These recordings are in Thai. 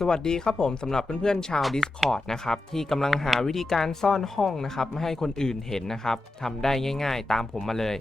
สวัสดีครับผมสำหรับเพื่อนๆชาว Discord นะครับที่กำลังหาวิธีการซ่อนห้องนะครับไม่ให้คนอื่นเห็นนะครับทำได้ง่าย ๆ ตามผมมาเลย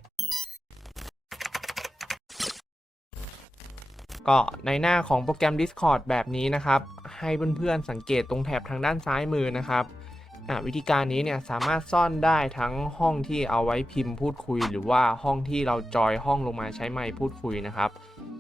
ก็ในหน้าของโปรแกรม Discord แบบนี้นะครับให้เพื่อนๆสังเกตตรงแถบทางด้านซ้ายมือนะครับวิธีการนี้เนี่ยสามารถซ่อนได้ทั้งห้องที่เอาไว้พิมพ์พูดคุย หรือว่าห้องที่เราจอยห้องลงมาใช้ไมค์พูดคุยนะครับ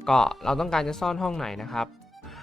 ก็เราต้องการจะซ่อนห้องไหนนะครับ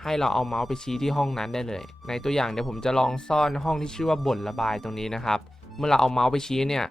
ให้เราเอาเมาส์ไปชี้ที่ห้องนั้นได้เลย ในตัวอย่างเดี๋ยวผมจะลองซ่อนห้องที่ชื่อว่าบ่นระบายตรงนี้นะครับ เมื่อเราเอาเมาส์ไปชี้เนี่ย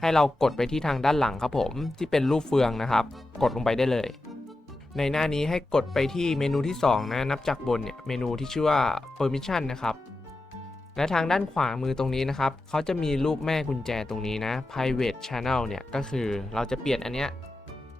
ให้เรากดไปที่ทางด้านหลังครับผมที่เป็นรูปเฟืองนะครับ กดลงไปได้เลย ในหน้านี้ให้กดไปที่เมนูที่ 2 นะ นับจากบนเนี่ยเมนูที่ชื่อว่า permission นะครับและทางด้านขวามือตรงนี้นะครับเขาจะมีรูปแม่กุญแจตรงนี้นะ private channel เนี่ยก็คือเราจะเปลี่ยนอันเนี้ย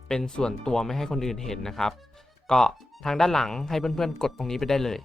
เป็นส่วนตัวไม่ให้คนอื่นเห็นนะครับ ก็ทางด้านหลังให้เพื่อนๆ กดตรงนี้ไปได้เลย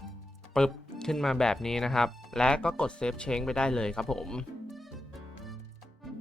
ปึ๊บขึ้นมาแบบนี้นะครับ และก็กดเซฟเชงไปได้เลยครับผม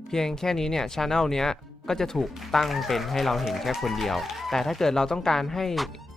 เพียงแค่นี้เนี่ยช anel เนี้ยก็จะถูกตั้งเป็นให้เราเห็นแค่คนเดียว แต่ถ้าเกิดเราต้องการให้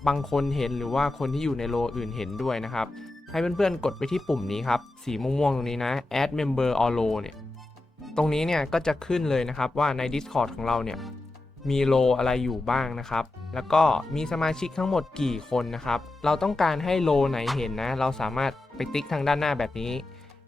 บางคนเห็นหรือว่าคนที่อยู่ในโลอื่นเห็นด้วยนะครับ ให้เพื่อนๆ กดไปที่ปุ่มนี้ครับ สีม่วงๆ ตรงนี้นะ add member or row เนี่ย ตรงนี้เนี่ยก็จะขึ้นเลยนะครับว่าใน Discord ของเราเนี่ย มีโลอะไรอยู่บ้างนะครับ แล้วก็มีสมาชิกทั้งหมดกี่คนนะครับ เราต้องการให้โลไหนเห็นนะ เราสามารถไปติ๊กทางด้านหน้าแบบนี้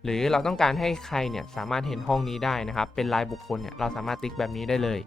หรือเราต้องการให้ใครเนี่ยสามารถเห็นห้องนี้ได้นะครับ เป็นรายบุคคลเนี่ยเราสามารถติ๊กแบบนี้ได้เลย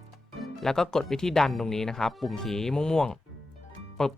แล้วก็กดไปที่ดันตรงนี้นะครับ ปุ่มสีม่วงๆปึ๊บ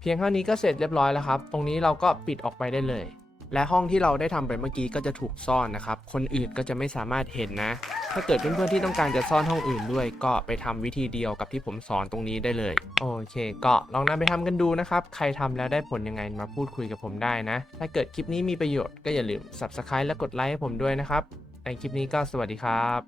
เพียงเท่านี้ก็เสร็จเรียบร้อยแล้วครับ ตรงนี้เราก็ปิดออกไปได้เลย และห้องที่เราได้ทำไปเมื่อกี้ก็จะถูกซ่อนนะครับ คนอื่นก็จะไม่สามารถเห็นนะ ถ้าเกิดเพื่อนๆที่ต้องการจะซ่อนห้องอื่นด้วย ก็ไปทำวิธีเดียวกับที่ผมสอนตรงนี้ได้เลย โอเค ก็ลองนำไปทำกันดูนะครับ ใครทำแล้วได้ผลยังไงมาพูดคุยกับผมได้นะ ถ้าเกิดคลิปนี้มีประโยชน์ก็อย่าลืม subscribe และกดไลค์ให้ผมด้วยนะครับ ในคลิปนี้ก็สวัสดีครับ